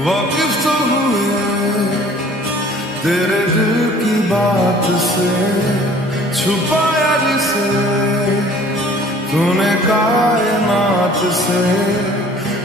वाकिफ तो हुए तेरे दिल की बात से, छुपाया जिसे, तूने कायनात से।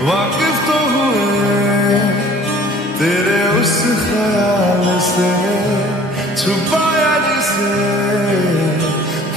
वाकिफ तो हुए तेरे उस ख्याल से, छुपाया जिसे,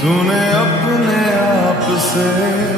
तूने अपने आप से।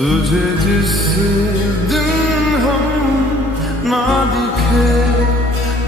तुझे जिस दिन हम ना दिखे,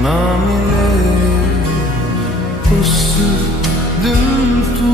ना मिले, उस दिन तू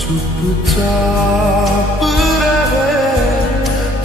चुपचाप रहे।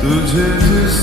तुझे जिस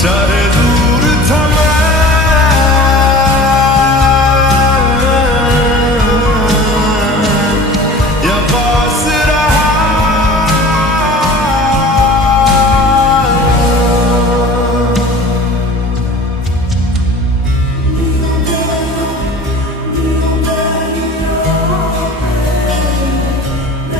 Tired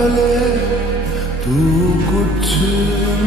भले तू कुछ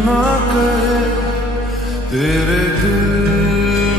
ना कहे, तेरे दिल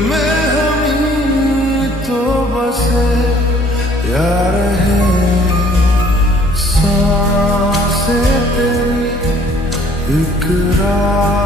में हम तो बसे यार है साँसें तेरी इकरार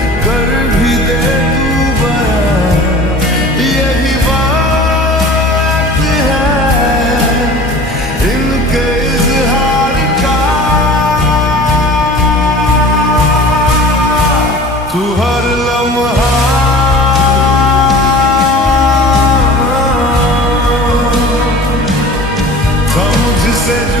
said you